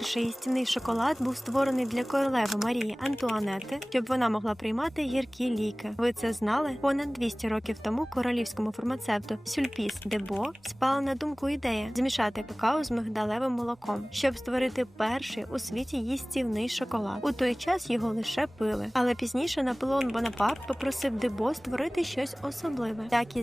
Перший істинний шоколад був створений для королеви Марії Антуанети, щоб вона могла приймати гіркі ліки. Ви це знали? Понад 200 років тому королівському фармацевту Сюльпіс Дебо спала на думку ідея змішати какао з мигдалевим молоком, щоб створити перший у світі їстівний шоколад. У той час його лише пили, але пізніше Наполеон Бонапарт попросив Дебо створити щось особливе. Так і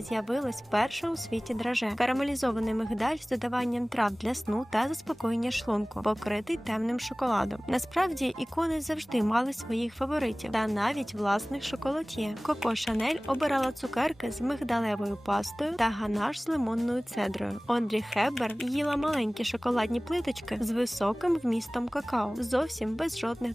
з'явилась перша у світі драже карамелізований мигдаль з додаванням трав для сну та заспокоєння шлунку, покритий темним шоколадом. Насправді ікони завжди мали своїх фаворитів та навіть власних шоколад'є. Коко Шанель обирала цукерки з мигдалевою пастою та ганаш з лимонною цедрою. Ондрі Хепберн їла маленькі шоколадні плиточки з високим вмістом какао, зовсім без жодних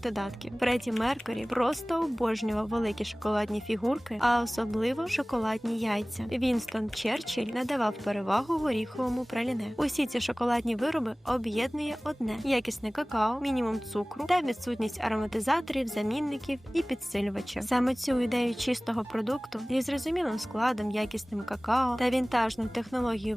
додатків. Фредді Меркурі просто обожнював великі шоколадні фігурки, а особливо шоколадні яйця. Вінстон Черчилль надавав перевагу горіховому праліне. Усі ці шоколадні вироби об'єднує одне: якісне какао, мінімум цукру та відсутність ароматизаторів, замінників і підсилювачів. Саме цю ідею чистого продукту зі зрозумілим складом, якісним какао та вінтажною технологією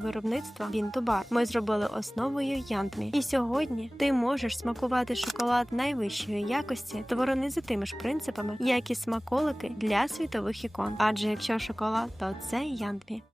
виробництва Вінтубар ми зробили основою Янтмі. І сьогодні ти можеш смакувати шоколад найвищої якості, створений за тими ж принципами, як і смаколики для світових ікон. Адже якщо шоколад, то це Янтмі.